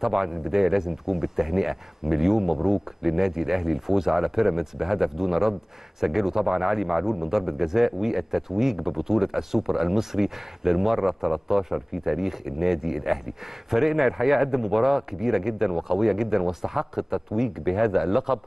طبعا البداية لازم تكون بالتهنئة. مليون مبروك للنادي الأهلي الفوز على بيراميدز بهدف دون رد. سجله طبعا علي معلول من ضربة جزاء والتتويج ببطولة السوبر المصري للمرة 13 في تاريخ النادي الأهلي. فريقنا الحقيقة قدم مباراة كبيرة جدا وقوية جدا واستحق التتويج بهذا اللقب.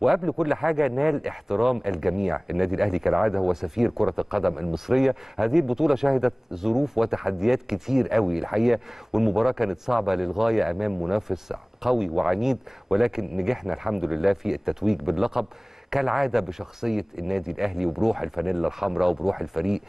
وقبل كل حاجة نال احترام الجميع. النادي الأهلي كالعادة هو سفير كرة القدم المصرية. هذه البطولة شهدت ظروف وتحديات كتير قوي الحقيقة والمباراة كانت صعبة للغاية أمام منافس قوي وعنيد ولكن نجحنا الحمد لله في التتويج باللقب. كالعادة بشخصية النادي الأهلي وبروح الفانيلا الحمراء وبروح الفريق.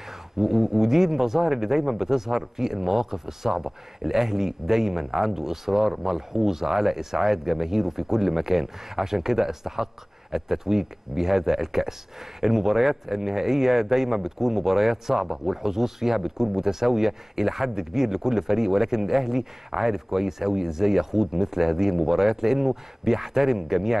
ودي المظاهر اللي دايما بتظهر في المواقف الصعبة. الأهلي دايما عنده إصرار ملحوظ على إسعاد جماهيره في كل مكان. عشان كده استحق التتويج بهذا الكأس. المباريات النهائية دايما بتكون مباريات صعبة والحظوظ فيها بتكون متساوية إلى حد كبير لكل فريق ولكن الأهلي عارف كويس قوي إزاي يخوض مثل هذه المباريات لأنه بيحترم جميع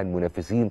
المنافسين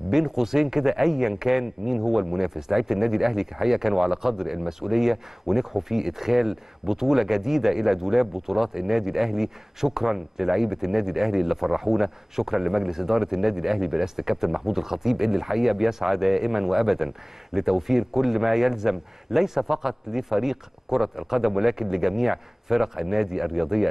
بين قوسين كده ايا كان مين هو المنافس. لعيبة النادي الأهلي الحقيقة كانوا على قدر المسؤولية ونجحوا في إدخال بطولة جديدة إلى دولاب بطولات النادي الأهلي. شكرا للعيبة النادي الأهلي اللي فرحونا شكرا لمجلس إدارة النادي الأهلي برئاسة الكابتن محمود الخطيب. اللي الحقيقة بيسعى دائما وابدا لتوفير كل ما يلزم ليس فقط لفريق كرة القدم ولكن لجميع فرق النادي الرياضية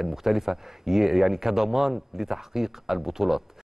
المختلفة يعني كضمان لتحقيق البطولات.